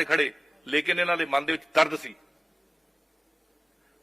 ਤੇ ਖੜੇ, ਲੇਕਿਨ ਇਹਨਾਂ ਦੇ ਮਨ ਦੇ ਵਿੱਚ ਦਰਦ ਸੀ।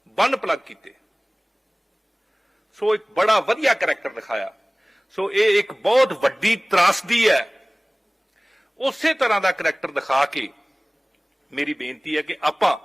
ਬੰਨ ਪਲੱਗ ਕੀਤੇ। ਸੋ ਇੱਕ ਬੜਾ ਵਧੀਆ ਕੈਰੈਕਟਰ ਦਿਖਾਇਆ। ਸੋ ਇਹ ਇੱਕ ਬਹੁਤ ਵੱਡੀ ਤਰਾਸਦੀ ਹੈ। ਉਸੇ ਤਰ੍ਹਾਂ ਦਾ ਕੈਰੈਕਟਰ ਦਿਖਾ ਕੇ ਮੇਰੀ ਬੇਨਤੀ ਹੈ ਕਿ ਆਪਾਂ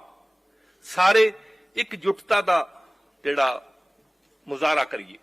ਸਾਰੇ ਇੱਕ ਜੁਟਤਾ ਦਾ ਜਿਹੜਾ ਮੁਜ਼ਾਹਰਾ ਕਰੀਏ।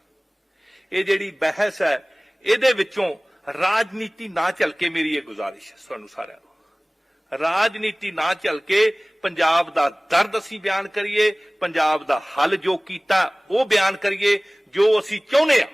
ਇਹ ਜਿਹੜੀ ਬਹਿਸ ਹੈ, ਇਹਦੇ ਵਿੱਚੋਂ ਰਾਜਨੀਤੀ ਨਾ ਝਲਕੇ ਮੇਰੀ ਇਹ ਗੁਜ਼ਾਰਿਸ਼ ਹੈ। ਤੁਹਾਨੂੰ ਸਾਰਿਆਂ ਨੂੰ। ਰਾਜਨੀਤੀ ਨਾ ਚੱਲ ਕੇ ਪੰਜਾਬ ਦਾ ਦਰਦ ਅਸੀਂ ਬਿਆਨ ਕਰੀਏ, ਪੰਜਾਬ ਦਾ ਹੱਲ ਜੋ ਕੀਤਾ ਉਹ ਬਿਆਨ ਕਰੀਏ, ਜੋ ਅਸੀਂ ਚਾਹੁੰਦੇ ਆ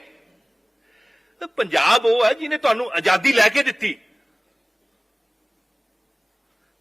ਪੰਜਾਬ ਉਹ ਹੈ ਜਿਹਨੇ ਤੁਹਾਨੂੰ ਆਜ਼ਾਦੀ ਲੈ ਕੇ ਦਿੱਤੀ।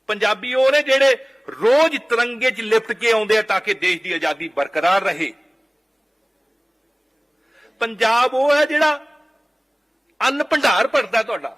ਪੰਜਾਬੀ ਉਹ ਨੇ ਜਿਹੜੇ ਰੋਜ਼ ਤਿਰੰਗੇ 'ਚ ਲਿਪਟ ਕੇ ਆਉਂਦੇ ਆ ਤਾਂ ਕਿ ਦੇਸ਼ ਦੀ ਆਜ਼ਾਦੀ ਬਰਕਰਾਰ ਰਹੇ। ਪੰਜਾਬ ਉਹ ਹੈ ਜਿਹੜਾ ਅੰਨ ਭੰਡਾਰ ਭਰਦਾ ਤੁਹਾਡਾ।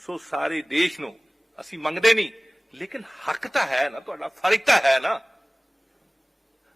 ਸੋ ਸਾਰੇ ਦੇਸ਼ ਨੂੰ ਅਸੀਂ ਮੰਗਦੇ ਨਹੀਂ, ਲੇਕਿਨ ਹੱਕ ਤਾਂ ਹੈ ਨਾ, ਤੁਹਾਡਾ ਫਰਜ਼ ਤਾਂ ਹੈ ਨਾ।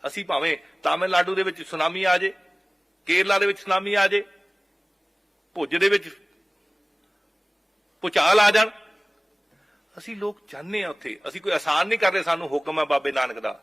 ਅਸੀਂ ਭਾਵੇਂ ਤਾਮਿਲਨਾਡੂ ਦੇ ਵਿੱਚ ਸੁਨਾਮੀ ਆ ਜੇ, ਕੇਰਲਾ ਦੇ ਵਿੱਚ ਸੁਨਾਮੀ ਆ ਜੇ, ਭੁੱਜ ਦੇ ਵਿੱਚ ਭੁਚਾਲ ਆ ਜਾਣ। ਅਸੀਂ ਲੋਕ ਚਾਹੁੰਦੇ ਆ ਉੱਥੇ, ਅਸੀਂ ਕੋਈ ਆਸਾਨ ਨਹੀਂ ਕਰਦੇ ਸਾਨੂੰ ਹੁਕਮ ਹੈ ਬਾਬੇ ਨਾਨਕ ਦਾ।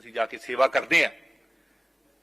ਅਸੀਂ ਜਾ ਕੇ ਸੇਵਾ ਕਰਦੇ ਆ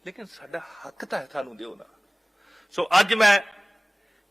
ਲੇਕਿਨ ਸਾਡਾ ਹੱਕ ਤਾਂ ਹੈ, ਸਾਨੂੰ ਦਿਓ ਨਾ। ਸੋ ਅੱਜ ਮੈਂ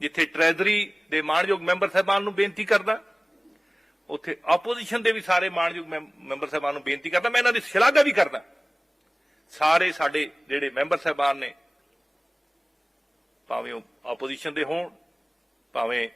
ਜਿੱਥੇ ਟ੍ਰੈਜ਼ਰੀ ਦੇ ਮਾਣਯੋਗ ਮੈਂਬਰ ਸਾਹਿਬਾਨ ਨੂੰ ਬੇਨਤੀ ਕਰਦਾ, ਉੱਥੇ ਆਪੋਜੀਸ਼ਨ ਦੇ ਵੀ ਸਾਰੇ ਮਾਣਯੋਗ ਮੈਂ- ਮੈਂਬਰ ਸਾਹਿਬਾਨ ਨੂੰ ਬੇਨਤੀ ਕਰਦਾ, ਮੈਂ ਇਹਨਾਂ ਦੀ ਸ਼ਲਾਘਾ ਵੀ ਕਰਦਾ ਸਾਰੇ ਸਾਡੇ ਜਿਹੜੇ ਮੈਂਬਰ ਸਾਹਿਬਾਨ ਨੇ, ਭਾਵੇਂ ਉਹ ਆਪੋਜੀਸ਼ਨ ਦੇ ਹੋਣ, ਭਾਵੇਂ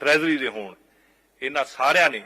ਟ੍ਰੈਜ਼ਰੀ ਦੇ ਹੋਣ, ਇਹਨਾਂ ਸਾਰਿਆਂ ਨੇ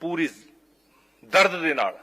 ਪੂਰੀ ਦਰਦ ਦੇ ਨਾਲ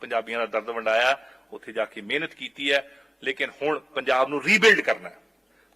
ਪੰਜਾਬੀਆਂ ਦਾ ਦਰਦ ਵੰਡਾਇਆ, ਉੱਥੇ ਜਾ ਕੇ ਮਿਹਨਤ ਕੀਤੀ ਹੈ, ਲੇਕਿਨ ਹੁਣ ਪੰਜਾਬ ਨੂੰ ਰੀਬਿਲਡ ਕਰਨਾ ਹੈ।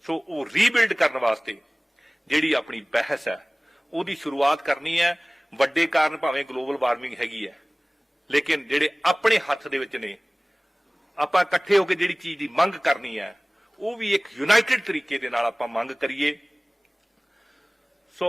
ਸੋ ਉਹ ਰੀਬਿਲਡ ਕਰਨ ਵਾਸਤੇ ਜਿਹੜੀ ਆਪਣੀ ਬਹਿਸ ਹੈ, ਉਹਦੀ ਸ਼ੁਰੂਆਤ ਕਰਨੀ ਹੈ। ਵੱਡੇ ਕਾਰਨ ਭਾਵੇਂ ਗਲੋਬਲ ਵਾਰਮਿੰਗ ਹੈਗੀ ਹੈ, ਲੇਕਿਨ ਜਿਹੜੇ ਆਪਣੇ ਹੱਥ ਦੇ ਵਿੱਚ ਨੇ, ਆਪਾਂ ਇਕੱਠੇ ਹੋ ਕੇ ਜਿਹੜੀ ਚੀਜ਼ ਦੀ ਮੰਗ ਕਰਨੀ ਹੈ, ਉਹ ਵੀ ਇੱਕ ਯੂਨਾਈਟਿਡ ਤਰੀਕੇ ਦੇ ਨਾਲ ਆਪਾਂ ਮੰਗ ਕਰੀਏ। ਸੋ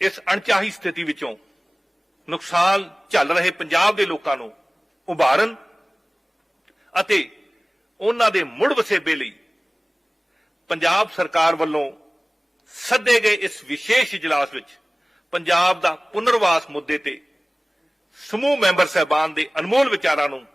ਇਸ ਅਣਚਾਹੀ ਸਥਿਤੀ ਵਿੱਚੋਂ ਨੁਕਸਾਨ ਝੱਲ ਰਹੇ ਪੰਜਾਬ ਦੇ ਲੋਕਾਂ ਨੂੰ ਉਭਾਰਨ ਅਤੇ ਉਹਨਾਂ ਦੇ ਮੁੜ ਵਸੇਬੇ ਲਈ ਪੰਜਾਬ ਸਰਕਾਰ ਵੱਲੋਂ ਸੱਦੇ ਗਏ ਇਸ ਵਿਸ਼ੇਸ਼ ਇਜਲਾਸ ਵਿੱਚ ਪੰਜਾਬ ਦਾ ਪੁਨਰਵਾਸ ਮੁੱਦੇ ਤੇ ਸਮੂਹ ਮੈਂਬਰ ਸਹਿਬਾਨ ਦੇ ਅਨਮੋਲ ਵਿਚਾਰਾਂ ਨੂੰ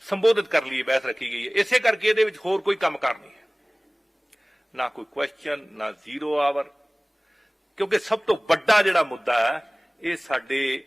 ਸੰਬੋਧਿਤ ਕਰਨ ਲਈ ਬਹਿਸ ਰੱਖੀ ਗਈ ਹੈ। ਇਸੇ ਕਰਕੇ ਇਹਦੇ ਵਿੱਚ ਹੋਰ ਕੋਈ ਕੰਮ ਕੰਮਕਾਰ ਨਹੀਂ ਹੈ। ਨਾ ਕੋਈ ਕੁਐਸਚਨ ਨਾ ਜ਼ੀਰੋ ਆਵਰ ਕਿਉਂਕਿ ਸਭ ਤੋਂ ਵੱਡਾ ਜਿਹੜਾ ਮੁੱਦਾ ਹੈ, ਇਹ ਸਾਡੇ,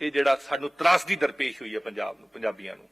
ਇਹ ਜਿਹੜਾ ਸਾਨੂੰ ਤਰਾਸਦੀ ਦਰਪੇਸ਼ ਹੋਈ ਹੈ ਪੰਜਾਬ ਨੂੰ, ਪੰਜਾਬੀਆਂ ਨੂੰ।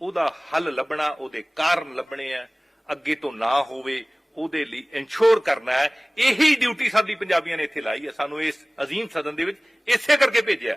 ਉਹਦਾ ਹੱਲ ਲੱਭਣਾ, ਉਹਦੇ ਕਾਰਨ ਲੱਭਣੇ ਆ। ਅੱਗੇ ਤੋਂ ਨਾ ਹੋਵੇ, ਉਹਦੇ ਲਈ ਇਨਸ਼ੋਰ ਕਰਨਾ ਹੈ। ਇਹੀ ਡਿਊਟੀ ਸਾਡੀ ਪੰਜਾਬੀਆਂ ਨੇ ਇੱਥੇ ਲਾਈ ਹੈ। ਸਾਨੂੰ ਇਸ ਅਜ਼ੀਮ ਸਦਨ ਦੇ ਵਿੱਚ ਇਸੇ ਕਰਕੇ ਭੇਜਿਆ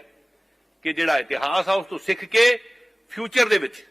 ਕਿ ਜਿਹੜਾ ਇਤਿਹਾਸ ਆ, ਉਸ ਤੋਂ ਸਿੱਖ ਕੇ ਫਿਊਚਰ ਦੇ ਵਿੱਚ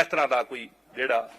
ਇਸ ਤਰ੍ਹਾਂ ਦਾ ਕੋਈ ਜਿਹੜਾ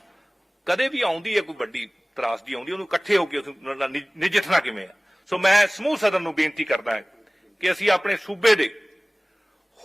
ਕਦੇ ਵੀ ਆਉਂਦੀ ਹੈ, ਕੋਈ ਵੱਡੀ ਤਰਾਸਦੀ ਆਉਂਦੀ ਉਹਨੂੰ ਇਕੱਠੇ ਹੋ ਕੇ ਉਸ ਨਾਲ ਨਿ- ਨਜਿੱਠਣਾ ਕਿਵੇਂ ਆ। ਸੋ ਮੈਂ ਸਮੂਹ ਸਦਨ ਨੂੰ ਬੇਨਤੀ ਕਰਦਾ ਹਾਂ ਕਿ ਅਸੀਂ ਆਪਣੇ ਸੂਬੇ ਦੇ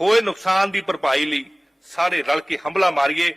ਹੋਏ ਨੁਕਸਾਨ ਦੀ ਭਰਪਾਈ ਲਈ ਸਾਰੇ ਰਲ ਕੇ ਹਮਲਾ ਮਾਰੀਏ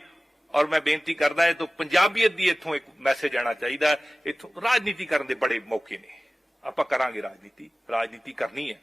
ਔਰ ਮੈਂ ਬੇਨਤੀ ਕਰਦਾ ਇਹ ਤੋਂ ਪੰਜਾਬੀਅਤ ਦੀ ਇੱਥੋਂ ਇੱਕ ਮੈਸੇਜ ਆਣਾ ਚਾਹੀਦਾ ਇੱਥੋਂ ਰਾਜਨੀਤੀ ਕਰਨ ਦੇ ਬੜੇ ਮੌਕੇ ਨੇ। ਆਪਾਂ ਕਰਾਂਗੇ ਰਾਜਨੀਤੀ ਰਾਜਨੀਤੀ ਕਰਨੀ ਹੈ।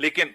ਲੇਕਿਨ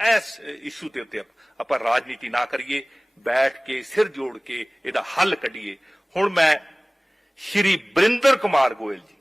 ਇਸ ਇਸ਼ੂ ਤੇ ਉੱਤੇ ਆਪਾਂ ਰਾਜਨੀਤੀ ਨਾ ਕਰੀਏ, ਬੈਠ ਕੇ, ਸਿਰ ਜੋੜ ਕੇ ਇਹਦਾ ਹੱਲ ਕੱਢੀਏ। ਹੁਣ ਮੈਂ ਸ਼੍ਰੀ ਬਰਿੰਦਰ ਕੁਮਾਰ ਗੋਇਲ ਜੀ,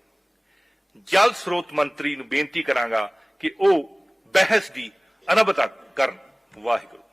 ਜਲ ਸਰੋਤ ਮੰਤਰੀ ਨੂੰ ਬੇਨਤੀ ਕਰਾਂਗਾ ਕਿ ਉਹ ਬਹਿਸ ਦੀ ਅਨਬਤਾ ਕਰਨ। ਵਾਹਿਗੁਰੂ।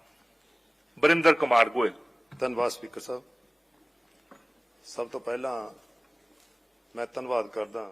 ਬਰਿੰਦਰ ਕੁਮਾਰ ਗੋਇਲ। ਧੰਨਵਾਦ ਸਪੀਕਰ ਸਾਹਿਬ। ਸਭ ਤੋਂ ਪਹਿਲਾਂ ਮੈਂ ਧੰਨਵਾਦ ਕਰਦਾ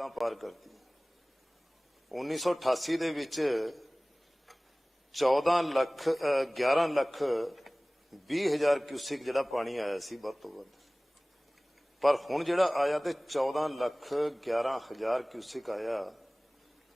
ਹੱਦਾਂ ਪਾਰ ਕਰਤੀ। 1988 ਦੇ ਵਿੱਚ 14 ਲੱਖ, ਅਹ 11 ਲੱਖ 20 ਹਜ਼ਾਰ ਕਿਊਸਿਕ ਜਿਹੜਾ ਪਾਣੀ ਆਇਆ ਸੀ ਵੱਧ ਤੋਂ ਵੱਧ। ਪਰ ਹੁਣ ਜਿਹੜਾ ਆਇਆ ਤੇ 14 ਲੱਖ 11 ਹਜ਼ਾਰ ਕਿਊਸਿਕ ਆਇਆ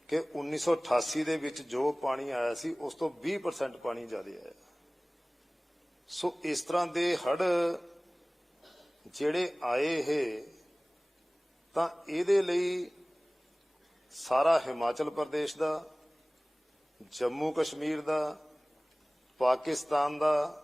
ਕਿ 1988 ਦੇ ਵਿੱਚ ਜੋ ਪਾਣੀ ਆਇਆ ਸੀ, ਉਸ ਤੋਂ 20% ਪਾਣੀ ਜ਼ਿਆਦਾ ਆਇਆ। ਸੋ ਇਸ ਤਰ੍ਹਾਂ ਦੇ ਹੜ ਜਿਹੜੇ ਆਏ ਇਹ, ਤਾਂ ਇਹਦੇ ਲਈ ਸਾਰਾ ਹਿਮਾਚਲ ਪ੍ਰਦੇਸ਼ ਦਾ, ਜੰਮੂ ਕਸ਼ਮੀਰ ਦਾ, ਪਾਕਿਸਤਾਨ ਦਾ,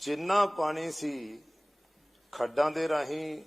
ਜਿੰਨਾ ਪਾਣੀ ਸੀ ਖੱਡਾਂ ਦੇ ਰਾਹੀਂ,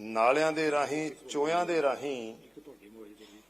ਨਾਲਿਆਂ ਦੇ ਰਾਹੀਂ, ਚੋਇਆਂ ਦੇ ਰਾਹੀਂ,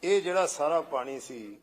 ਇਹ ਜਿਹੜਾ ਸਾਰਾ ਪਾਣੀ ਸੀ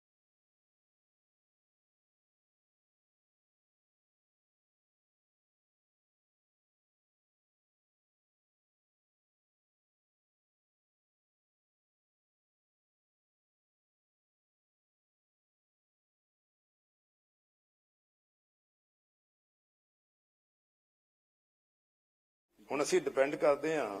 ਹੁਣ ਅਸੀਂ ਡਿਪੈਂਡ ਕਰਦੇ ਹਾਂ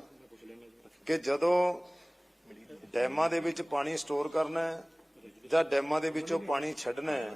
ਕਿ ਜਦੋਂ ਡੈਮਾਂ ਦੇ ਵਿੱਚ ਪਾਣੀ ਸਟੋਰ ਕਰਨਾ ਹੈ ਜਾਂ ਡੈਮਾਂ ਦੇ ਵਿੱਚੋਂ ਪਾਣੀ ਛੱਡਣਾ ਹੈ,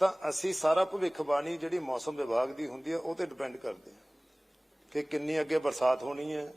ਤਾਂ ਅਸੀਂ ਸਾਰਾ ਭਵਿੱਖਬਾਣੀ ਜਿਹੜੀ ਮੌਸਮ ਵਿਭਾਗ ਦੀ ਹੁੰਦੀ ਹੈ, ਉਹ ਤੇ ਡਿਪੈਂਡ ਕਰਦੇ ਹਾਂ ਕਿ ਕਿੰਨੀ ਅੱਗੇ ਬਰਸਾਤ ਹੋਣੀ ਹੈ,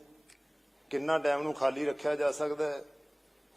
ਕਿੰਨਾ ਡੈਮ ਨੂੰ ਖਾਲੀ ਰੱਖਿਆ ਜਾ ਸਕਦਾ ਹੈ।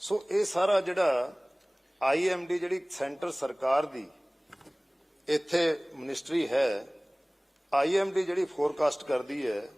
ਸੋ ਇਹ ਸਾਰਾ ਜਿਹੜਾ ਆਈਐਮਡੀ ਜਿਹੜੀ ਸੈਂਟਰ ਸਰਕਾਰ ਦੀ ਇੱਥੇ ਮਿਨਿਸਟਰੀ ਹੈ ਆਈਐਮਡੀ ਜਿਹੜੀ ਫੋਰਕਾਸਟ ਕਰਦੀ ਹੈ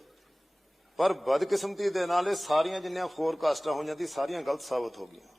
ਪਰ ਬਦਕਿਸਮਤੀ ਦੇ ਨਾਲ ਇਹ ਸਾਰੀਆਂ ਜਿੰਨੀਆਂ ਫੋਰਕਾਸਟਾਂ ਹੋਈਆਂ ਸੀ ਸਾਰੀਆਂ ਗਲਤ ਸਾਬਤ ਹੋ ਗਈਆਂ।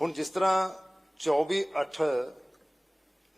ਹੁਣ ਜਿਸ ਤਰ੍ਹਾਂ 24/8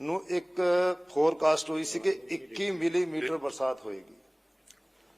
ਨੂੰ ਇੱਕ ਫੋਰਕਾਸਟ ਹੋਈ ਸੀ ਕਿ 21 ਮਿਲੀਮੀਟਰ ਬਰਸਾਤ ਹੋਏਗੀ।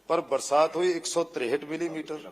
ਪਰ ਬਰਸਾਤ ਹੋਈ 163 ਮਿਲੀਮੀਟਰ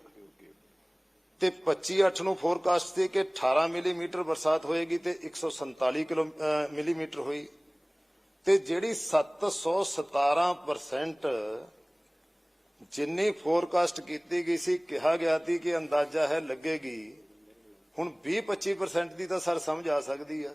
ਤੇ 25/8 ਨੂੰ ਫੋਰਕਾਸਟ ਸੀ ਕਿ 18 ਮਿਲੀਮੀਟਰ ਬਰਸਾਤ ਹੋਏਗੀ ਤੇ 147 ਕਿਲੋ ਮਿਲੀਮੀਟਰ ਹੋਈ। ਤੇ ਜਿਹੜੀ 717% ਜਿੰਨੀ ਫੋਰਕਾਸਟ ਕੀਤੀ ਗਈ ਸੀ, ਕਿਹਾ ਗਿਆ ਸੀ ਕਿ ਅੰਦਾਜ਼ਾ ਹੈ ਲੱਗੇਗੀ। ਹੁਣ 20-25% ਦੀ ਤਾਂ ਸਰ ਸਮਝ ਆ ਸਕਦੀ ਆ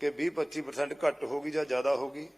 ਕਿ 20-25% ਘੱਟ ਹੋਗੀ ਜਾਂ ਜ਼ਿਆਦਾ ਹੋਗੀ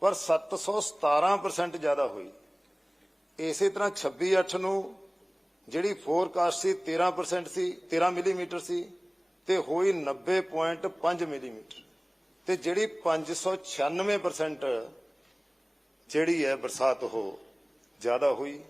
ਪਰ 717% ਜ਼ਿਆਦਾ ਹੋਈ। ਇਸੇ ਤਰ੍ਹਾਂ 26-8 ਨੂੰ ਜਿਹੜੀ ਫੋਰਕਾਸਟ ਸੀ 13% ਸੀ 13 ਮਿਲੀਮੀਟਰ ਸੀ ਤੇ ਹੋਈ 90.5 ਮਿਲੀਮੀਟਰ। ਤੇ ਜਿਹੜੀ 596% ਜਿਹੜੀ ਹੈ ਬਰਸਾਤ ਹੋ ਜ਼ਿਆਦਾ ਹੋਈ।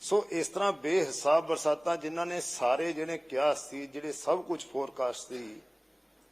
ਸੋ ਇਸ ਤਰ੍ਹਾਂ ਬੇਹਿਸਾਬ ਬਰਸਾਤਾਂ ਜਿਨ੍ਹਾਂ ਨੇ ਸਾਰੇ ਜਿਹੜੇ ਕਿਆਸ ਸੀ, ਜਿਹੜੇ ਸਭ ਕੁਝ ਫੋਰਕਾਸਟ ਸੀ,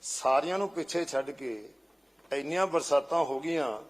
ਸਾਰਿਆਂ ਨੂੰ ਪਿੱਛੇ ਛੱਡ ਕੇ ਇੰਨੀਆਂ ਬਰਸਾਤਾਂ ਹੋ ਗਈਆਂ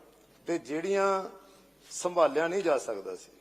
ਤੇ ਜਿਹੜੀਆਂ ਸੰਭਾਲਿਆ ਨਹੀਂ ਜਾ ਸਕਦਾ ਸੀ।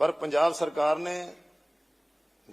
ਪਰ ਪੰਜਾਬ ਸਰਕਾਰ ਨੇ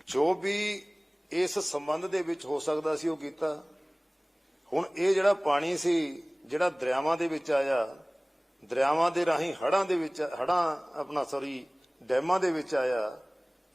ਜੋ ਵੀ ਇਸ ਸੰਬੰਧ ਦੇ ਵਿੱਚ ਹੋ ਸਕਦਾ ਸੀ ਉਹ ਕੀਤਾ। ਹੁਣ ਇਹ ਜਿਹੜਾ ਪਾਣੀ ਸੀ, ਜਿਹੜਾ ਦਰਿਆਵਾਂ ਦੇ ਵਿੱਚ ਆਇਆ ਦਰਿਆਵਾਂ ਦੇ ਰਾਹੀਂ ਹੜਾਂ ਦੇ ਵਿੱਚ ਹੜਾਂ ਆਪਣਾ ਸੌਰੀ ਡੈਮਾਂ ਦੇ ਵਿੱਚ ਆਇਆ,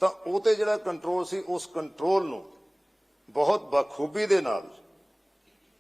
ਤਾਂ ਉਹ ਤੇ ਜਿਹੜਾ ਕੰਟਰੋਲ ਸੀ, ਉਸ ਕੰਟਰੋਲ ਨੂੰ ਬਹੁਤ ਬਖੂਬੀ ਦੇ ਨਾਲ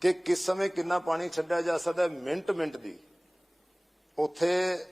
ਕਿ ਕਿਸ ਸਮੇਂ ਕਿੰਨਾ ਪਾਣੀ ਛੱਡਿਆ ਜਾ ਸਕਦਾ ਹੈ, ਮਿੰਟ ਮਿੰਟ ਦੀ। ਉੱਥੇ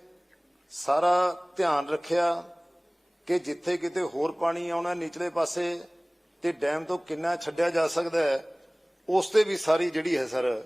ਸਾਰਾ ਧਿਆਨ ਰੱਖਿਆ ਕਿ ਜਿੱਥੇ ਕਿਤੇ ਹੋਰ ਪਾਣੀ ਆਉਣਾ ਨਿਚਲੇ ਪਾਸੇ ਤੇ ਡੈਮ ਤੋਂ ਕਿੰਨਾ ਛੱਡਿਆ ਜਾ ਸਕਦਾ ਹੈ, ਉਸ ਤੇ ਵੀ ਸਾਰੀ ਜਿਹੜੀ ਹੈ ਸਰ,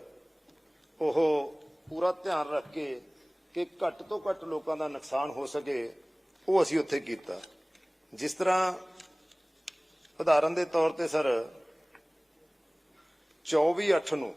ਉਹ ਪੂਰਾ ਧਿਆਨ ਰੱਖ ਕੇ ਕਿ ਘੱਟ ਤੋਂ ਘੱਟ ਲੋਕਾਂ ਦਾ ਨੁਕਸਾਨ ਹੋ ਸਕੇ ਉਹ ਅਸੀਂ ਉੱਥੇ ਕੀਤਾ। ਜਿਸ ਤਰ੍ਹਾਂ ਉਦਾਹਰਨ ਦੇ ਤੌਰ ਤੇ ਸਰ 24/8 ਨੂੰ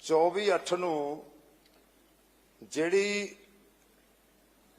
24/8 ਨੂੰ ਜਿਹੜੀ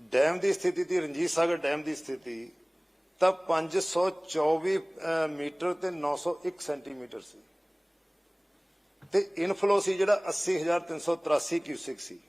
ਡੈਮ ਦੀ ਸਥਿਤੀ ਸੀ ਰਣਜੀਤ ਸਾਗਰ ਡੈਮ ਦੀ ਸਥਿਤੀ ਤਾਂ 524 ਅਹ, ਮੀਟਰ ਤੇ 901 ਸੈਂਟੀਮੀਟਰ ਸੀ। ਤੇ ਇਨਫਲੋ ਸੀ ਜਿਹੜਾ 80383 ਕਿਊਸਿਕ ਸੀ।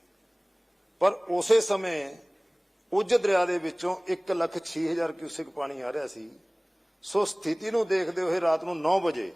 ਪਰ ਉਸੇ ਸਮੇਂ ਉੱਜ ਦਰਿਆ ਦੇ ਵਿੱਚੋਂ 106000 ਕਿਊਸਿਕ ਪਾਣੀ ਆ ਰਿਹਾ ਸੀ। ਸੋ ਸਥਿਤੀ ਨੂੰ ਦੇਖਦੇ ਹੋਏ ਰਾਤ ਨੂੰ 9 ਵਜੇ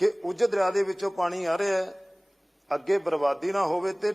ਕਿ ਉੱਜ ਦਰਿਆ ਦੇ ਵਿੱਚੋਂ ਪਾਣੀ ਆ ਰਿਹਾ ਹੈ, ਅੱਗੇ ਬਰਬਾਦੀ ਨਾ ਹੋਵੇ ਤੇ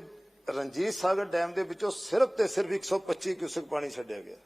ਰਣਜੀਤ ਸਾਗਰ ਡੈਮ ਦੇ ਵਿੱਚੋਂ ਸਿਰਫ ਤੇ ਸਿਰਫ 125 ਕਿਊਸਿਕ ਪਾਣੀ ਛੱਡਿਆ ਗਿਆ।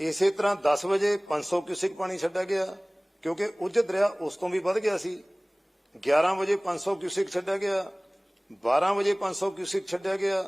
ਇਸੇ ਤਰ੍ਹਾਂ 10 ਵਜੇ 500 ਕਿਊਸਿਕ ਪਾਣੀ ਛੱਡਿਆ ਗਿਆ, ਕਿਉਂਕਿ ਉੱਜ ਦਰਿਆ ਉਸ ਤੋਂ ਵੀ ਵੱਧ ਗਿਆ ਸੀ। 11 ਵਜੇ 500 ਕਿਊਸਿਕ ਛੱਡਿਆ ਗਿਆ 12 ਵਜੇ 500 ਕਿਊਸਿਕ ਛੱਡਿਆ ਗਿਆ।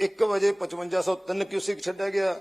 1 ਵਜੇ 5503 ਕਿਊਸਿਕ ਛੱਡਿਆ ਗਿਆ।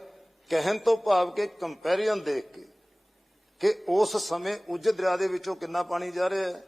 ਕਹਿਣ ਤੋਂ ਭਾਵ ਕਿ ਕੰਪੈਰੀਜ਼ਨ ਦੇਖ ਕੇ ਕਿ ਉਸ ਸਮੇਂ ਉੱਜ ਦਰਿਆ ਦੇ ਵਿੱਚੋਂ ਕਿੰਨਾ ਪਾਣੀ ਜਾ ਰਿਹਾ ਹੈ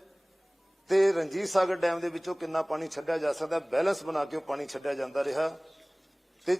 ਤੇ ਰਣਜੀਤ ਸਾਗਰ ਡੈਮ ਦੇ ਵਿੱਚੋਂ ਕਿੰਨਾ ਪਾਣੀ ਛੱਡਿਆ ਜਾ ਸਕਦਾ, ਬੈਲੈਂਸ ਬਣਾ ਕੇ ਉਹ ਪਾਣੀ ਛੱਡਿਆ ਜਾਂਦਾ ਰਿਹਾ। ਤੇ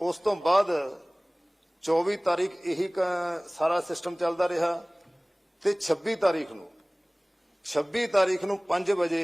ਉਸ ਤੋਂ ਬਾਅਦ 24 ਤਾਰੀਖ ਇਹੀ ਸਾਰਾ ਸਿਸਟਮ ਚੱਲਦਾ ਰਿਹਾ ਤੇ 26 ਤਾਰੀਖ ਨੂੰ 26 ਤਾਰੀਖ ਨੂੰ 5 ਵਜੇ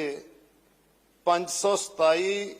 527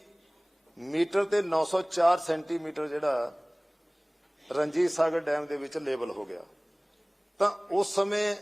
ਮੀਟਰ ਤੇ 904 ਸੈਂਟੀਮੀਟਰ ਜਿਹੜਾ ਰਣਜੀਤ ਸਾਗਰ ਡੈਮ ਦੇ ਵਿੱਚ ਲੇਬਲ ਹੋ ਗਿਆ। ਤਾਂ ਉਸ ਸਮੇਂ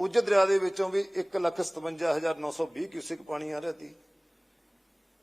ਉਜ ਦਰਿਆ ਦੇ ਵਿੱਚੋਂ ਵੀ 157920 ਕਿਊਸਿਕ ਪਾਣੀ ਆ ਰਿਹਾ ਸੀ।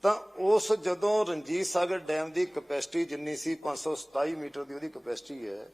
ਤਾਂ ਉਸ ਜਦੋਂ ਰਣਜੀਤ ਸਾਗਰ ਡੈਮ ਦੀ ਕਪੈਸਿਟੀ ਜਿੰਨੀ ਸੀ 527 ਮੀਟਰ ਦੀ ਉਹਦੀ ਕਪੈਸਿਟੀ ਹੈ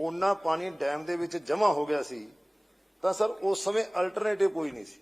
ਉਹਨਾਂ ਪਾਣੀ ਡੈਮ ਦੇ ਵਿੱਚ ਜਮ੍ਹਾਂ ਹੋ ਗਿਆ ਸੀ। ਤਾਂ ਸਰ, ਉਸ ਸਮੇਂ ਅਲਟਰਨੇਟਿਵ ਕੋਈ ਨਹੀਂ ਸੀ।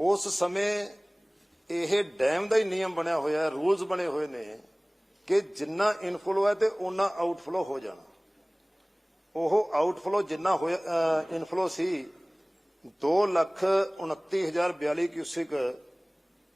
ਉਸ ਸਮੇਂ ਇਹ ਡੈਮ ਦਾ ਹੀ ਨਿਯਮ ਬਣਿਆ ਹੋਇਆ ਹੈ, ਰੂਲਸ ਬਣੇ ਹੋਏ ਨੇ ਕਿ ਜਿੰਨਾ ਇਨਫਲੋ ਹੈ ਤੇ ਉਹਨਾਂ ਆਊਟਫਲੋ ਹੋ ਜਾਣਾ। ਉਹ ਆਊਟਫਲੋ ਜਿੰਨਾ ਹੋਇਆ ਇਨਫਲੋ ਸੀ 229042 ਕਿਊਸਿਕ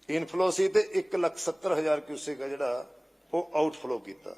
ਇਨਫਲੋ ਸੀ ਤੇ 170000 ਕਿਊਸਿਕ ਹੈ ਜਿਹੜਾ ਉਹ ਆਊਟਫਲੋ ਕੀਤਾ।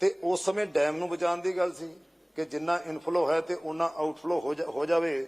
ਤੇ ਉਸ ਸਮੇਂ ਡੈਮ ਨੂੰ ਬਚਾਉਣ ਦੀ ਗੱਲ ਸੀ ਕਿ ਜਿੰਨਾ ਇਨਫਲੋ ਹੈ ਤੇ ਉਹਨਾਂ ਆਊਟਫਲੋ ਹੋ ਹੋ ਜਾਵੇ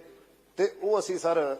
ਤੇ ਉਹ ਅਸੀਂ ਸਰ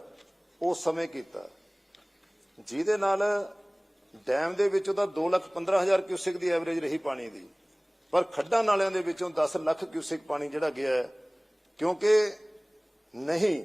ਉਸ ਸਮੇਂ ਕੀਤਾ। ਜਿਹਦੇ ਨਾਲ ਡੈਮ ਦੇ ਵਿੱਚੋਂ ਤਾਂ 215000 ਕਿਊਸਿਕ ਦੀ ਐਵਰੇਜ ਰਹੀ ਪਾਣੀ ਦੀ। ਪਰ ਖੱਡਾਂ ਨਾਲਿਆਂ ਦੇ ਵਿੱਚੋਂ 10 ਲੱਖ ਕਿਊਸਿਕ ਪਾਣੀ ਜਿਹੜਾ ਗਿਆ ਕਿਉਂਕਿ ਨਹੀਂ,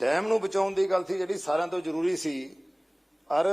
ਡੈਮ ਨੂੰ ਬਚਾਉਣ ਦੀ ਗੱਲ ਸੀ ਜਿਹੜੀ ਸਾਰਿਆਂ ਤੋਂ ਜ਼ਰੂਰੀ ਸੀ। ਔਰ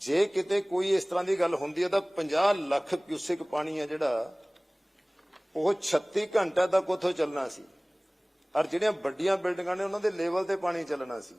ਜੇ ਕਿਤੇ ਕੋਈ ਇਸ ਤਰ੍ਹਾਂ ਦੀ ਗੱਲ ਹੁੰਦੀ ਹੈ ਤਾਂ 50 ਲੱਖ ਕਿਊਸਿਕ ਪਾਣੀ ਹੈ ਜਿਹੜਾ, ਉਹ 36 ਘੰਟਿਆਂ ਤੱਕ ਉੱਥੋਂ ਚੱਲਣਾ ਸੀ। ਔਰ ਜਿਹੜੀਆਂ ਵੱਡੀਆਂ ਬਿਲਡਿੰਗਾਂ ਨੇ ਉਹਨਾਂ ਦੇ ਲੈਵਲ ਤੇ ਪਾਣੀ ਚੱਲਣਾ ਸੀ।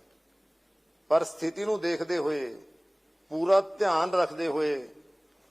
ਪਰ ਸਥਿਤੀ ਨੂੰ ਦੇਖਦੇ ਹੋਏ ਪੂਰਾ ਧਿਆਨ ਰੱਖਦੇ ਹੋਏ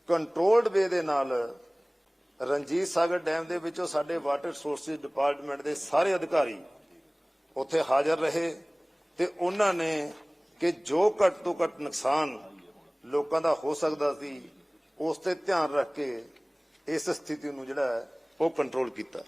ਕੰਟਰੋਲਡ ਵੇ ਦੇ ਨਾਲ ਰਣਜੀਤ ਸਾਗਰ ਡੈਮ ਦੇ ਵਿੱਚੋਂ ਸਾਡੇ ਵਾਟਰ ਰਿਸੋਰਸਿਸ ਡਿਪਾਰਟਮੈਂਟ ਦੇ ਸਾਰੇ ਅਧਿਕਾਰੀ ਉੱਥੇ ਹਾਜ਼ਰ ਰਹੇ ਤੇ ਉਹਨਾਂ ਨੇ ਕਿ ਜੋ ਘੱਟ ਤੋਂ ਘੱਟ ਨੁਕਸਾਨ ਲੋਕਾਂ ਦਾ ਹੋ ਸਕਦਾ ਸੀ ਉਸ ਤੇ ਧਿਆਨ ਰੱਖ ਕੇ ਇਸ ਸਥਿਤੀ ਨੂੰ ਜਿਹੜਾ ਹੈ, ਉਹ ਕੰਟਰੋਲ ਕੀਤਾ।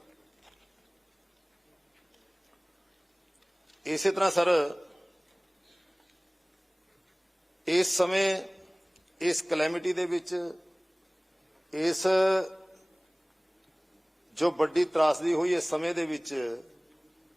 ਇਸੇ ਤਰ੍ਹਾਂ ਸਰ ਇਸ ਸਮੇਂ, ਇਸ ਕਲੈਮਿਟੀ ਦੇ ਵਿੱਚ, ਇਸ ਜੋ ਵੱਡੀ ਤਰਾਸਦੀ ਹੋਈ ਇਸ ਸਮੇਂ ਦੇ ਵਿੱਚ,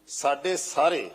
ਸਾਡੇ ਸਾਰੇ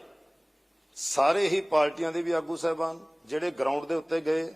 ਸਾਰੇ ਹੀ ਪਾਰਟੀਆਂ ਦੇ ਵੀ ਆਗੂ ਸਾਹਿਬਾਨ, ਜਿਹੜੇ ਗਰਾਊਂਡ ਦੇ ਉੱਤੇ ਗਏ,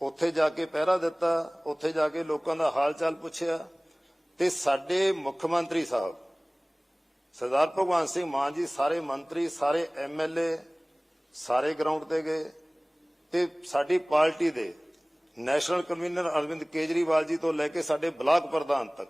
ਉੱਥੇ ਜਾ ਕੇ ਪਹਿਰਾ ਦਿੱਤਾ, ਉੱਥੇ ਜਾ ਕੇ ਲੋਕਾਂ ਦਾ ਹਾਲ ਚਾਲ ਪੁੱਛਿਆ, ਤੇ ਸਾਡੇ ਮੁੱਖ ਮੰਤਰੀ ਸਾਹਿਬ, ਸਰਦਾਰ ਭਗਵੰਤ ਸਿੰਘ ਮਾਨ ਜੀ, ਸਾਰੇ ਮੰਤਰੀ, ਸਾਰੇ ਐਮਐਲਏ ਸਾਰੇ ਗਰਾਊਂਡ ਤੇ ਗਏ ਤੇ ਸਾਡੀ ਪਾਰਟੀ ਦੇ ਨੈਸ਼ਨਲ ਕਨਵੀਨਰ ਅਰਵਿੰਦ ਕੇਜਰੀਵਾਲ ਜੀ ਤੋਂ ਲੈ ਕੇ ਸਾਡੇ ਬਲਾਕ ਪ੍ਰਧਾਨ ਤੱਕ,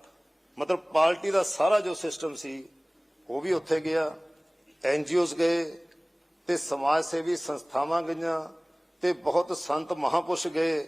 ਮਤਲਬ ਪਾਰਟੀ ਦਾ ਸਾਰਾ ਜੋ ਸਿਸਟਮ ਸੀ, ਉਹ ਵੀ ਉੱਥੇ ਗਿਆ ਐਨਜੀਓਜ਼ ਗਏ, ਤੇ ਸਮਾਜ ਸੇਵੀ ਸੰਸਥਾਵਾਂ ਗਈਆਂ, ਤੇ ਬਹੁਤ ਸੰਤ ਮਹਾਪੁਰਸ਼ ਗਏ।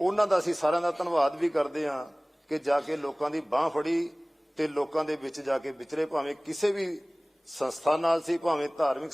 ਉਹਨਾਂ ਦਾ ਅਸੀਂ ਸਾਰਿਆਂ ਦਾ ਧੰਨਵਾਦ ਵੀ ਕਰਦੇ ਹਾਂ ਕਿ ਜਾ ਕੇ ਲੋਕਾਂ ਦੀ ਬਾਹ ਫੜੀ ਤੇ ਲੋਕਾਂ ਦੇ ਵਿੱਚ ਜਾ ਕੇ ਵਿਚਰੇ, ਭਾਵੇਂ ਕਿਸੇ ਵੀ ਸੰਸਥਾ ਨਾਲ ਸੀ, ਭਾਵੇਂ ਧਾਰਮਿਕ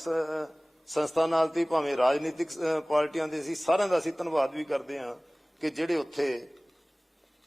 ਸੰਸਥਾ ਨਾਲ ਸੀ ਭਾਵੇਂ ਰਾਜਨੀਤਿਕ ਪਾਰਟੀਆਂ ਦੇ ਸੀ, ਸਾਰਿਆਂ ਦਾ ਅਸੀਂ ਧੰਨਵਾਦ ਵੀ ਕਰਦੇ ਹਾਂ ਕਿ ਜਿਹੜੇ ਉੱਥੇ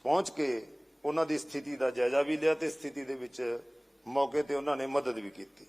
ਪਹੁੰਚ ਕੇ ਉਹਨਾਂ ਦੀ ਸਥਿਤੀ ਦਾ ਜਾਇਜ਼ਾ ਵੀ ਲਿਆ ਤੇ ਸਥਿਤੀ ਦੇ ਵਿੱਚ ਮੌਕੇ ਤੇ ਉਹਨਾਂ ਨੇ ਮਦਦ ਵੀ ਕੀਤੀ।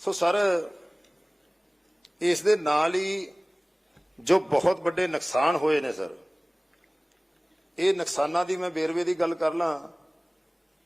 ਸੋ ਸਰ, ਇਸ ਦੇ ਨਾਲ ਹੀ ਜੋ ਬਹੁਤ ਵੱਡੇ ਨੁਕਸਾਨ ਹੋਏ ਨੇ ਸਰ, ਇਹ ਨੁਕਸਾਨਾਂ ਦੀ ਮੈਂ ਬੇਰਵੇ ਦੀ ਗੱਲ ਕਰ ਲਾਂ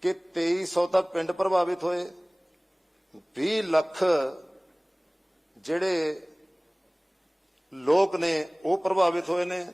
ਕਿ 2300 ਤਾਂ ਪਿੰਡ ਪ੍ਰਭਾਵਿਤ ਹੋਏ 20 ਲੱਖ ਜਿਹੜੇ ਲੋਕ ਨੇ, ਉਹ ਪ੍ਰਭਾਵਿਤ ਹੋਏ ਨੇ।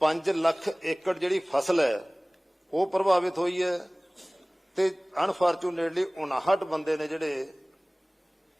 5 ਲੱਖ ਏਕੜ ਜਿਹੜੀ ਫਸਲ ਹੈ, ਉਹ ਪ੍ਰਭਾਵਿਤ ਹੋਈ ਹੈ ਤੇ ਅਨਫੋਰਚੂਨੇਟਲੀ 59 ਬੰਦੇ ਨੇ ਜਿਹੜੇ,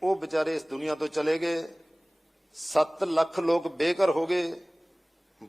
ਉਹ ਵਿਚਾਰੇ ਇਸ ਦੁਨੀਆ ਤੋਂ ਚਲੇ ਗਏ। 7 ਲੱਖ ਲੋਕ ਬੇਘਰ ਹੋ ਗਏ।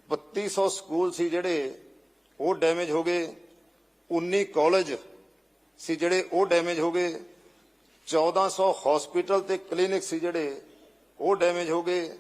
3200 ਸਕੂਲ ਸੀ ਜਿਹੜੇ, ਉਹ ਡੈਮੇਜ ਹੋ ਗਏ। 19 ਕਾਲਜ ਸੀ ਜਿਹੜੇ, ਉਹ ਡੈਮੇਜ ਹੋ ਗਏ। 1400 ਹਸਪੀਟਲ ਤੇ ਕਲੀਨਿਕ ਸੀ ਜਿਹੜੇ ਉਹ ਡੈਮੇਜ ਹੋ ਗਏ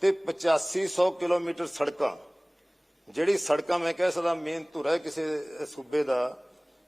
ਤੇ 8500 ਕਿਲੋਮੀਟਰ ਸੜਕਾਂ, ਜਿਹੜੀ ਸੜਕਾਂ ਮੈਂ ਕਹਿ ਸਕਦਾ ਮੇਨ ਧੁਰਾ ਹੈ ਕਿਸੇ ਸੂਬੇ ਦਾ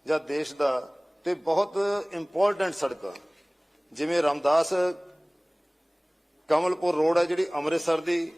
ਜਾਂ ਦੇਸ਼ ਦਾ, ਤੇ ਬਹੁਤ ਇੰਪੋਰਟੈਂਟ ਸੜਕਾਂ, ਜਿਵੇਂ ਰਾਮਦਾਸ ਕਮਲਪੁਰ ਰੋਡ ਹੈ ਜਿਹੜੀ ਅੰਮ੍ਰਿਤਸਰ ਦੀ,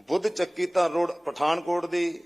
ਬੁੱਧ ਚੱਕੀ ਤਾਂ ਰੋਡ ਪਠਾਨਕੋਟ ਦੀ,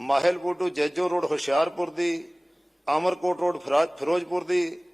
ਮਾਹਿਲਪੁਰ ਤੋਂ ਜੈਜੋ ਰੋਡ ਹੁਸ਼ਿਆਰਪੁਰ ਦੀ, ਅਮਰਕੋਟ ਰੋਡ ਫਿਰਾ- ਫਿਰੋਜ਼ਪੁਰ ਦੀ,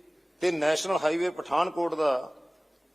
ਤੇ ਨੈਸ਼ਨਲ ਹਾਈਵੇ ਪਠਾਨਕੋਟ ਦਾ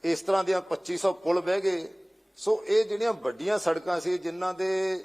ਇਸ ਤਰ੍ਹਾਂ ਦੀਆਂ 2500 ਪੁਲ ਬਹਿ ਗਏ। ਸੋ ਇਹ ਜਿਹੜੀਆਂ ਵੱਡੀਆਂ ਸੜਕਾਂ ਸੀ, ਜਿਨ੍ਹਾਂ ਦੇ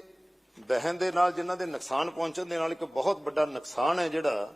ਬਹਿਣ ਦੇ ਨਾਲ, ਜਿਨ੍ਹਾਂ ਦੇ ਨੁਕਸਾਨ ਪਹੁੰਚਣ ਦੇ ਨਾਲ ਇੱਕ ਬਹੁਤ ਵੱਡਾ ਨੁਕਸਾਨ ਹੈ ਜਿਹੜਾ,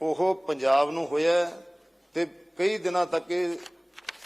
ਉਹ ਪੰਜਾਬ ਨੂੰ ਹੋਇਆ ਹੈ ਤੇ ਕਈ ਦਿਨਾਂ ਤੱਕ ਇਹ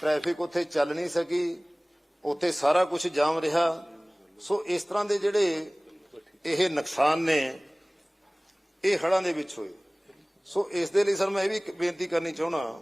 ਟ੍ਰੈਫਿਕ ਉੱਥੇ ਚੱਲ ਨਹੀਂ ਸਕੀ। ਉੱਥੇ ਸਾਰਾ ਕੁਝ ਜਾਮ ਰਿਹਾ। ਸੋ ਇਸ ਤਰ੍ਹਾਂ ਦੇ ਜਿਹੜੇ ਇਹ ਨੁਕਸਾਨ ਨੇ, ਇਹ ਹੜ੍ਹਾਂ ਦੇ ਵਿੱਚ ਹੋਏ। ਸੋ ਇਸ ਦੇ ਲਈ ਸਰ ਮੈਂ ਇਹ ਵੀ ਬੇਨਤੀ ਕਰਨੀ ਚਾਹਣਾ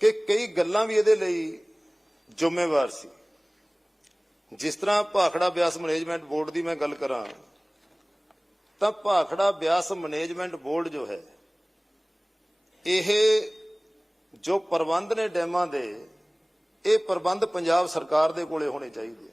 ਕਿ ਕਈ ਗੱਲਾਂ ਵੀ ਇਹਦੇ ਲਈ ਜ਼ਿੰਮੇਵਾਰ ਸੀ। ਜਿਸ ਤਰ੍ਹਾਂ ਭਾਖੜਾ ਬਿਆਸ ਮੈਨੇਜਮੈਂਟ ਬੋਰਡ ਦੀ ਮੈਂ ਗੱਲ ਕਰਾਂ, ਤਾਂ ਭਾਖੜਾ ਬਿਆਸ ਮੈਨੇਜਮੈਂਟ ਬੋਰਡ ਜੋ ਹੈ, ਇਹ ਜੋ ਪ੍ਰਬੰਧ ਨੇ ਡੈਮਾਂ ਦੇ, ਇਹ ਪ੍ਰਬੰਧ ਪੰਜਾਬ ਸਰਕਾਰ ਦੇ ਕੋਲੇ ਹੋਣੇ ਚਾਹੀਦੇ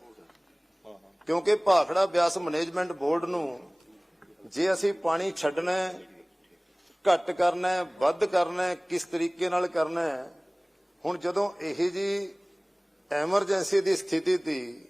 ਕਿਉਂਕਿ ਭਾਖੜਾ ਬਿਆਸ ਮੈਨੇਜਮੈਂਟ ਬੋਰਡ ਨੂੰ ਜੇ ਅਸੀਂ ਪਾਣੀ ਛੱਡਣਾ ਘੱਟ ਕਰਨਾ ਵੱਧ ਕਰਨਾ ਕਿਸ ਤਰੀਕੇ ਨਾਲ ਕਰਨਾ ਹੁਣ ਜਦੋਂ ਇਹ ਜੀ ਐਮਰਜੈਂਸੀ ਦੀ ਸਥਿਤੀ ਤੀ,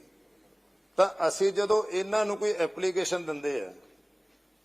ਤਾਂ ਅਸੀਂ ਜਦੋਂ ਇਹਨਾਂ ਨੂੰ ਕੋਈ ਐਪਲੀਕੇਸ਼ਨ ਦਿੰਦੇ ਆ,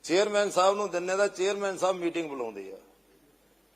ਚੇਅਰਮੈਨ ਸਾਹਿਬ ਨੂੰ ਦਿੰਨੇ ਦਾ ਚੇਅਰਮੈਨ ਸਾਹਿਬ ਮੀਟਿੰਗ ਬੁਲਾਉਂਦੇ ਆ।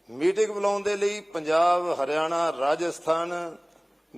ਮੀਟਿੰਗ ਬੁਲਾਉਣ ਦੇ ਲਈ ਪੰਜਾਬ, ਹਰਿਆਣਾ, ਰਾਜਸਥਾਨ,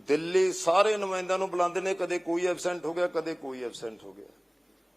ਦਿੱਲੀ ਸਾਰੇ ਨੁਮਾਇੰਦਿਆਂ ਨੂੰ ਬੁਲਾਉਂਦੇ ਨੇ, ਕਦੇ ਕੋਈ ਐਬਸੈਂਟ ਹੋ ਗਿਆ, ਕਦੇ ਕੋਈ ਐਬਸੈਂਟ ਹੋ ਗਿਆ।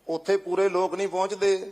ਉੱਥੇ ਪੂਰੇ ਲੋਕ ਨਹੀਂ ਪਹੁੰਚਦੇ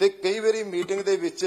ਤੇ ਕਈ ਵਾਰੀ ਮੀਟਿੰਗ ਦੇ ਵਿੱਚ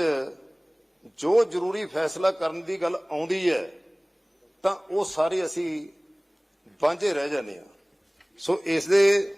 ਜੋ ਜ਼ਰੂਰੀ ਫੈਸਲਾ ਕਰਨ ਦੀ ਗੱਲ ਆਉਂਦੀ ਹੈ ਤਾਂ ਉਹ ਸਾਰੇ ਅਸੀਂ ਵਾਂਝੇ ਰਹਿ ਜਾਂਦੇ ਆ ਸੋ ਇਸ ਦੇ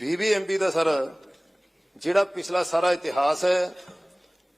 ਬੀਬੀਐਮਬੀ ਦਾ ਸਰ ਜਿਹੜਾ ਪਿਛਲਾ ਸਾਰਾ ਇਤਿਹਾਸ ਹੈ,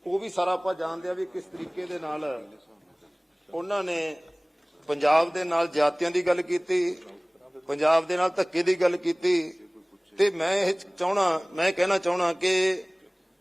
ਉਹ ਵੀ ਸਾਰਾ ਆਪਾਂ ਜਾਣਦੇ ਆ ਵੀ ਕਿਸ ਤਰੀਕੇ ਦੇ ਨਾਲ ਉਹਨਾਂ ਨੇ ਪੰਜਾਬ ਦੇ ਨਾਲ ਜਾਤੀਆਂ ਦੀ ਗੱਲ ਕੀਤੀ, ਪੰਜਾਬ ਦੇ ਨਾਲ ਧੱਕੇ ਦੀ ਗੱਲ ਕੀਤੀ। ਤੇ ਮੈਂ ਇਹ ਚਾਹਣਾ ਮੈਂ ਕਹਿਣਾ ਚਾਹਣਾ ਕਿ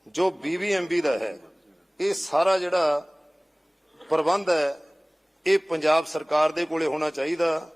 ਜੋ ਬੀਬੀਐਮਬੀ ਦਾ ਹੈ, ਇਹ ਸਾਰਾ ਜਿਹੜਾ ਪ੍ਰਬੰਧ ਹੈ, ਇਹ ਪੰਜਾਬ ਸਰਕਾਰ ਦੇ ਕੋਲੇ ਹੋਣਾ ਚਾਹੀਦਾ।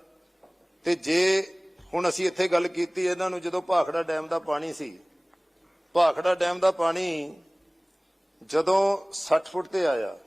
ਤੇ ਜੇ ਹੁਣ ਅਸੀਂ ਇੱਥੇ ਗੱਲ ਕੀਤੀ, ਇਹਨਾਂ ਨੂੰ ਜਦੋਂ ਭਾਖੜਾ ਡੈਮ ਦਾ ਪਾਣੀ ਸੀ, ਭਾਖੜਾ ਡੈਮ ਦਾ ਪਾਣੀ ਜਦੋਂ 60 ਫੁੱਟ ਤੇ ਆਇਆ,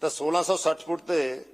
ਤਾਂ 1660 ਫੁੱਟ ਤੇ,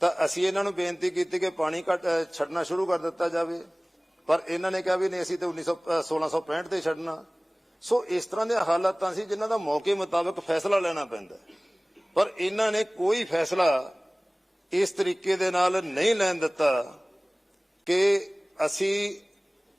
ਤਾਂ ਅਸੀਂ ਇਹਨਾਂ ਨੂੰ ਬੇਨਤੀ ਕੀਤੀ ਕਿ ਪਾਣੀ ਘੱਟ ਛੱਡਣਾ ਸ਼ੁਰੂ ਕਰ ਦਿੱਤਾ ਜਾਵੇ। ਪਰ ਇਹਨਾਂ ਨੇ ਕਿਹਾ ਵੀ ਨਹੀਂ, ਅਸੀਂ ਤੇ 1900 ਅਹ 1665 ਤੇ ਛੱਡਣਾ। ਸੋ ਇਸ ਤਰ੍ਹਾਂ ਦੇ ਹਾਲਾਤਾਂ ਸੀ ਜਿਨ੍ਹਾਂ ਦਾ ਮੌਕੇ ਮੁਤਾਬਕ ਫੈਸਲਾ ਲੈਣਾ ਪੈਂਦਾ ਪਰ ਇਹਨਾਂ ਨੇ ਕੋਈ ਫੈਸਲਾ ਇਸ ਤਰੀਕੇ ਦੇ ਨਾਲ ਨਹੀਂ ਲੈਣ ਦਿੱਤਾ ਕਿ ਅਸੀਂ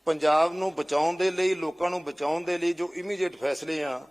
ਪੰਜਾਬ ਨੂੰ ਬਚਾਉਣ ਦੇ ਲਈ, ਲੋਕਾਂ ਨੂੰ ਬਚਾਉਣ ਦੇ ਲਈ ਜੋ ਇਮੀਡੀਏਟ ਫੈਸਲੇ ਆ,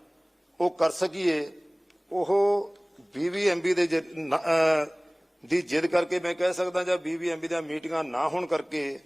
ਉਹ ਕਰ ਸਕੀਏ। ਉਹ ਬੀਬੀਐਮਬੀ ਦੇ ਜਿ- ਨਾ- ਅਹ ਦੀ ਜਿੱਦ ਕਰਕੇ ਮੈਂ ਕਹਿ ਸਕਦਾ ਜਾਂ ਬੀਬੀਐਮਬੀ ਦੀਆਂ ਮੀਟਿੰਗਾਂ ਨਾ ਹੋਣ ਕਰਕੇ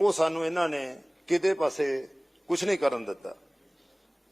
ਉਹ ਸਾਨੂੰ ਇਹਨਾਂ ਨੇ ਕਿਤੇ ਪਾਸੇ ਕੁਝ ਨਹੀਂ ਕਰਨ ਦਿੱਤਾ।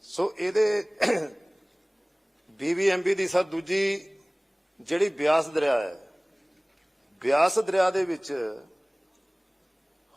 ਸੋ ਇਹਦੇ ਬੀਬੀਐਮਬੀ ਦੀ ਸਰ ਦੂਜੀ ਜਿਹੜੀ ਬਿਆਸ ਦਰਿਆ ਹੈ, ਬਿਆਸ ਦਰਿਆ ਦੇ ਵਿੱਚ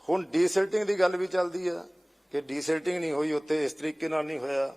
ਹੁਣ ਡੀਸਿਲਟਿੰਗ ਦੀ ਗੱਲ ਵੀ ਚੱਲਦੀ ਆ ਕਿ ਡੀਸਿਲਟਿੰਗ ਨਹੀਂ ਹੋਈ, ਉੱਥੇ ਇਸ ਤਰੀਕੇ ਨਾਲ ਨਹੀਂ ਹੋਇਆ।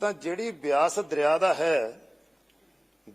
ਤਾਂ ਜਿਹੜੀ ਬਿਆਸ ਦਰਿਆ ਦਾ ਹੈ,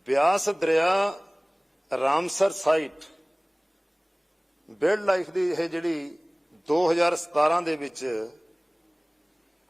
ਬਿਆਸ ਦਰਿਆ ਰਾਮਸਰ ਸਾਈਟ ਬਿਲਡ ਲਾਈਫ ਦੀ ਇਹ ਜਿਹੜੀ 2017 ਦੇ ਵਿੱਚ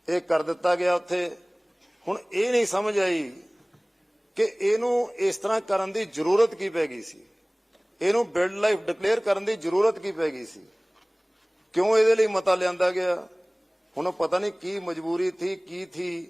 ਇਹ ਕਰ ਦਿੱਤਾ ਗਿਆ ਉੱਥੇ। ਹੁਣ ਇਹ ਨਹੀਂ ਸਮਝ ਆਈ ਕਿ ਇਹਨੂੰ ਇਸ ਤਰ੍ਹਾਂ ਕਰਨ ਦੀ ਜ਼ਰੂਰਤ ਕੀ ਪੈ ਗਈ ਸੀ। ਇਹਨੂੰ ਬਿਲਡ ਲਾਈਫ ਡਿਕਲੇਅਰ ਕਰਨ ਦੀ ਜ਼ਰੂਰਤ ਕੀ ਪੈ ਗਈ ਸੀ। ਕਿਉਂ ਇਹਦੇ ਲਈ ਮਤਾ ਲਿਆਂਦਾ ਗਿਆ? ਹੁਣ ਪਤਾ ਨਹੀਂ ਕੀ ਮਜਬੂਰੀ ਥੀ, ਕੀ ਥੀ।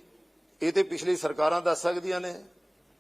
ਇਹ ਤੇ ਪਿਛਲੀ ਸਰਕਾਰਾਂ ਦੱਸ ਸਕਦੀਆਂ ਨੇ।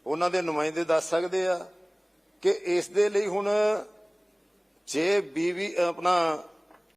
ਉਹਨਾਂ ਦੇ ਨੁਮਾਇੰਦੇ ਦੱਸ ਸਕਦੇ ਆ ਕਿ ਇਸ ਦੇ ਲਈ ਹੁਣ ਜੇ ਬੀਵੀ, ਆਪਣਾ